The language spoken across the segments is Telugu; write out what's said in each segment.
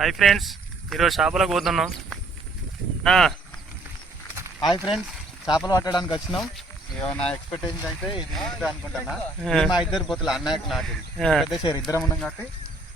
హాయ్ ఫ్రెండ్స్ ఈరోజు చేపలకు పోతున్నాం. ఆ, హాయ్ ఫ్రెండ్స్ చేపలు పట్టడానికి వచ్చినాం. నా ఎక్స్పెక్టేషన్ అయితే ఇది ఇది మా ఇద్దరు పోతులు అన్నయ్యకి నాకు. పెద్ద షేర్ ఇద్దరం ఉన్నాం కాబట్టి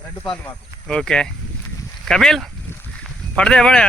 రెండు పాలు మాకు. ఓకే. కపిల్ పడదే పడే.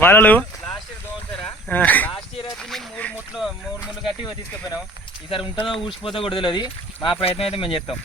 వలలు లాస్ట్ ఇయర్ దోమలుతారా ఆ, లాస్ట్ ఇయర్ అయితే మేము మూడు ముట్లు మూడు ముళ్ళు కట్టి తీసుకుపోయినాం. ఈసారి ఉంటుందో ఊసిపోతే కూడా తెలియదు మా ప్రయత్నం అయితే మేము చేస్తాం.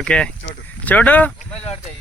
ఓకే. చోటు చోటు మొబైల్ పడతాయి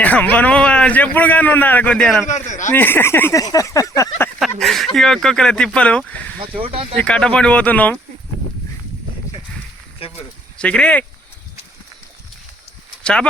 ఈసారి చెప్పుడు కానీ ఉన్నారు కొద్దిగా ఇక ఒక్కొక్కరే తిప్పలు. ఈ కట్టపండి పోతున్నాం. చక్రి! చాప?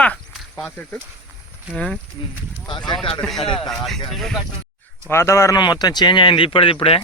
వాతావరణం మొత్తం చేంజ్ అయింది ఇప్పటిది ఇప్పుడే.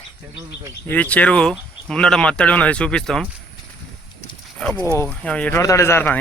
ఇది చెరువు. ముందట మత్తడి ఉన్నది చూపిస్తాం. అబ్బో ఎటు పడతాడే సార్ నా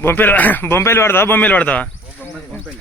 బొంపేలు బొంపేలు పడతావా బొమ్మేలు పడతావా బొమ్మ- బొమ్మెలు.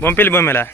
బొంపేలు బొమ్మేలా?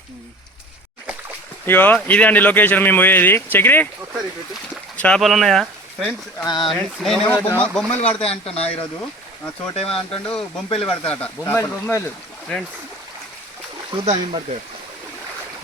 ఇగో ఇదే అండి లొకేషన్ మేము పోయేది. చక్రి చేపలు ఉన్నాయా? ఫ్రెండ్స్ బొమ్మ బొమ్మలు పడతాయి అంటున్నా ఈరోజు. ఆ, చోటేమో అంటుండు బొంపెలు పడతాయట బొమ్మలు బొమ్మలు ఫ్రెండ్స్. చూద్దాం ఏం పడతాయి.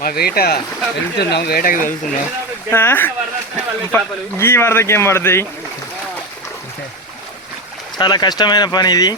మా వేట వెళ్తున్నాం వేటకి వెళ్తున్నాం. ఆ? ఈ వరదకి ఏం పడతాయి? చాలా కష్టమైన పని ఇది.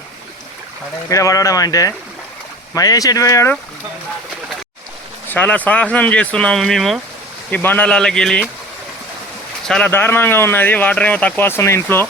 ఇక్కడ పడవడం అంటే. మహేష్ ఎటు పోయాడు? చాలా సాహసం చేస్తున్నాము మేము ఈ బండలాలకి వెళ్ళి చాలా దారుణంగా ఉన్నది వాటర్ ఏమో తక్కువ వస్తుంది ఇంట్లో.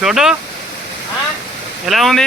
చోటు ఎలా ఉంది?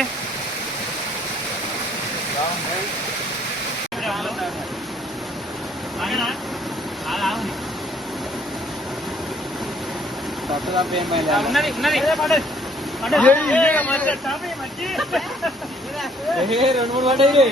రెండు మూడు పడ్డాయి.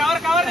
కవర్ కవర్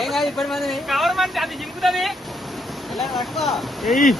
ఏం కాదు ఇప్పటి మంది. కవర్ మంది అది జింకుతుంది. ఏయ్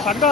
పట్టుకో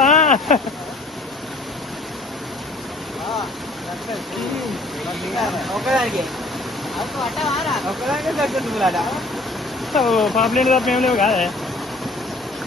పాపులేట్ తప్ప ఏం లేవు కాదే.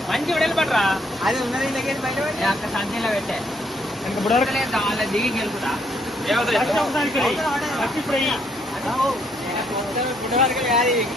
మంచి విడలు పడరా? అది ఉన్నది దగ్గర బయట పెట్టి అక్కడ సంఖ్యలో పెట్టే. ఇంకా బుడవరకు అలా దిగి గెలుపుతా.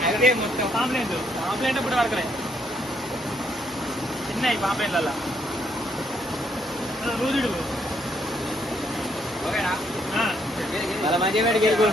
అదే మొత్తం. పాంప్లెంట్ పాంప్లెంట్ ఇప్పుడు వరకలే చిన్నవి పాంప్లెంట్ల రోజుడు ఓకేనా చాలా మంచిగా పెట్టి గెలుపు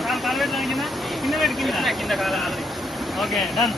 కింద పెట్టి కింద కింద కాలం ఓకే డన్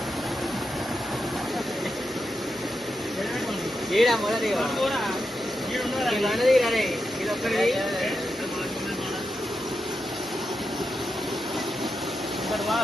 ఈడ మొదటి ఇది ఒక్కడి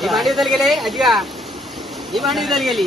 ఈ బండి తలిగలే అదిగా ఈ బండి తలిగలి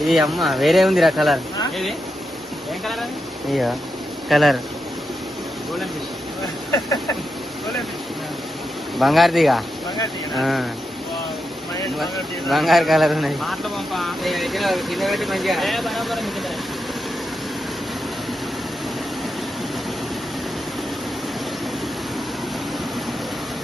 ఇది అమ్మ వేరే ఉందిరా కలర్. ఏది? ఏం కలర్ ఇయ్యో కలర్. బంగారుదిగా ఆ, బంగారు కలర్ ఉన్నది. మాటలు పంపా కింద పెట్టి మంచిగా ఏ బరాబర్ మిగిలిన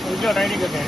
ఇంట్లో రైడింగ్ ఓకే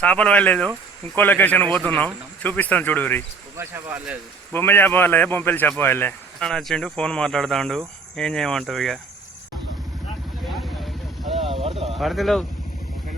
చేపలు వెళ్ళలేదు ఇంకో లొకేషన్ పోతున్నాం. చూపిస్తాను చూడు బొమ్మ చేప వాళ్ళే బొంపెలు చేప వాళ్ళే వచ్చిండు ఫోన్ మాట్లాడుతాడు. ఏం చేయమంటావు ఇక? పడతలేవు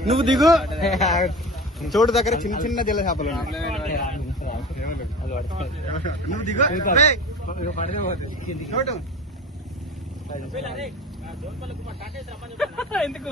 నువ్వు దిగు. చోటు దగ్గర చిన్న చిన్న జల్ల చేపలు. నువ్వు దిగు. ఎందుకు?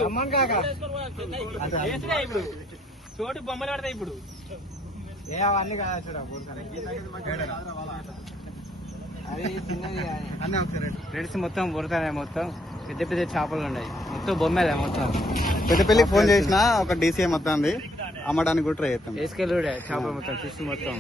చోటు బొమ్మలు పడతాయి ఇప్పుడు. ఏ అవన్నీ కాదు చూడ అది చిన్నది అన్నీ ఒకసారి ఫ్రెండ్స్ మొత్తం పుడతాయి మొత్తం. పెద్ద పెద్ద చేపలు ఉన్నాయి. మొత్తం బొమ్మలే మొత్తం. పెద్దపల్లికి ఫోన్ చేసినా ఒక డీసీఎం వస్తుంది అమ్మడానికి కూడా ట్రై చేస్తాం. వేసుకెళ్ళి చేపలు మొత్తం ఫిష్ మొత్తం.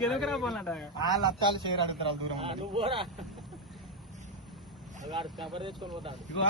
గెలకరా పోలంట అత్తాలు చేయరు అడుగుతారు దూరం ఉండి. ఇగో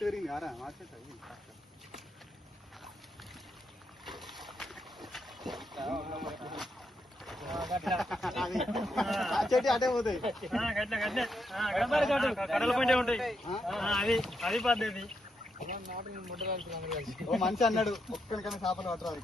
పెరిగింది కారా మాడి అది. అది. చెట్టు అటే పోతాయి కడల పంటే ఉంటాయి అది అది పద్ధతి ఓ అన్నాడు. ఒక్కరికైనా చేపలు పట్టరాదు.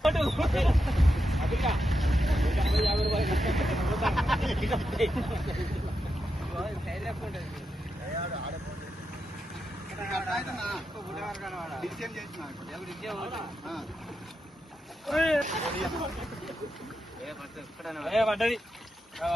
ఏ పడ్డది.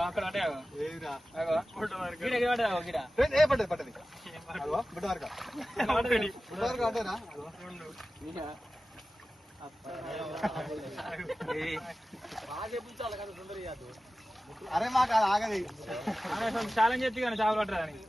అక్కడ ఏ, పడ్డది పడ్డది. అరే మాకు అది ఆగది. ఛాలెంజ్ ఎత్తి కానీ చేపలు పట్టదని ఇది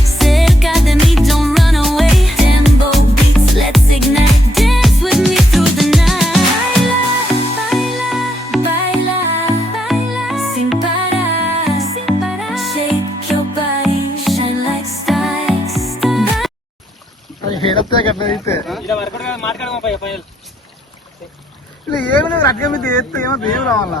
ఇలా ఏమి లేదు రగ్గ మీద ఎత్తే ఏమో ఏం రావాలా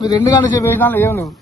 మీరు రెండు గంటలు చెప్పి వేసినా ఏం లేవు.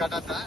కట్టద్దా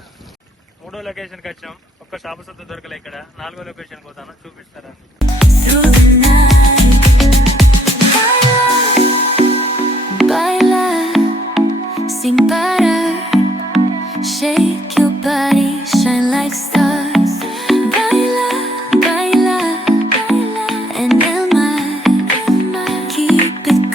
మూడో లొకేషన్కి వచ్చాం. ఒక్క షాపు సొత్తు దొరకలే ఇక్కడ. నాలుగో లొకేషన్ పోతాను. చూపిస్తారా?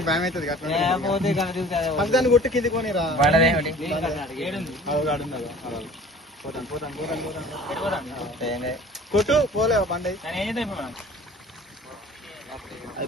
నాకు భయం అవుతుంది దాన్ని కొట్టు కింది కొని రా. పడదే ఒకటి. ఏడుంది? అవి ఆడున్నది పోతాను పోతాను పోతాను. పోతాను ఏం లేదు. కొట్టు. పోలే బండి.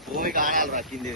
భూమి కానాలి రా. కింది.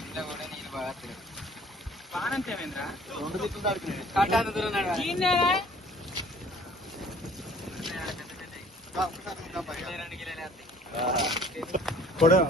ఇంట్లో కూడా నీళ్ళు బాగా? రెండు దిక్కులు దాడుకునేది కట్టాను దూరం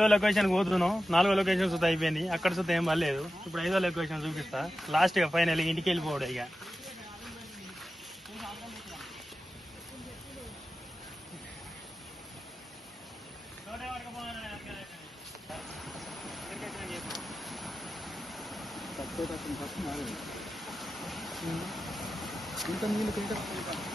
ఐదో లొకేషన్ పోతున్నాం. నాలుగో లొకేషన్ సుత అయిపోయింది. అక్కడ సుత ఏం పర్లేదు. ఇప్పుడు ఐదో లొకేషన్ చూపిస్తా. లాస్ట్గా ఫైనల్ ఇంటికి వెళ్ళిపోవడం ఇక.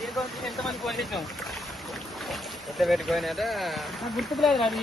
దీనికోసం ఎంతమంది ఫోన్ చేసినాం నాకు గుర్తుకులేదు అది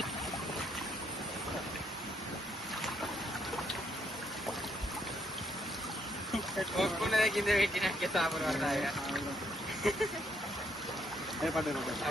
ఒప్పుకున్నదే కింద పెట్టినాక సాపలు పడతాయి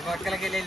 పక్కలకి వెళ్ళి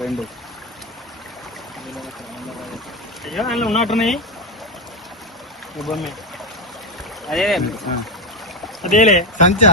రెండు. అయ్యో అందులో ఉన్నట్టున్నాయి. బొమ్మ. అదే అదేలే. సంచా?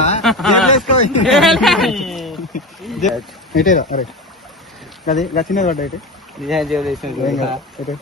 ఎటేరా అరే. అది చిన్నది పడ్డా ఇటు? ఏం కాదు. ఇటు.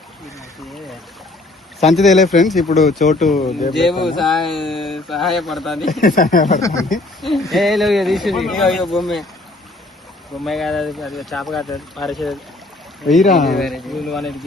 సంచి తేలే ఫ్రెండ్స్ ఇప్పుడు చోటు జేబు సహాయపడుతుంది. బొమ్మే. బొమ్మాయి కాదు అది అది చేప కాదు పారేసేది. వెయ్యిరా వీళ్ళు అనేది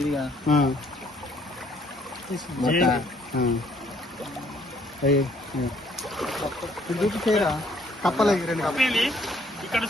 ఇక్కడ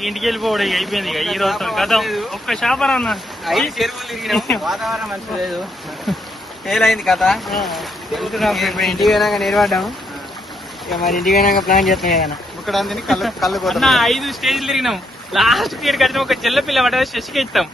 ఇంటికి వెళ్ళిపోవడం అయిపోయింది ఇక. ఈ రోజు కథ. ఒక్క షాపర్ అన్న? ఐదు చెరువులు తిరిగినాం. వాతావరణం లేదు. ఫెయిల్ కథ. ఇంటికి పోయినాక ఇక మరి ఇంటికి పోయినాక ప్లాన్ చేస్తున్నాం కదా ఇక్కడ ఐదు స్టేజ్లు తిరిగినాం. లాస్ట్ పీరియడ్ కట్టిన ఒక చెల్ల పిల్ల పడ్డది శశికి ఇస్తాం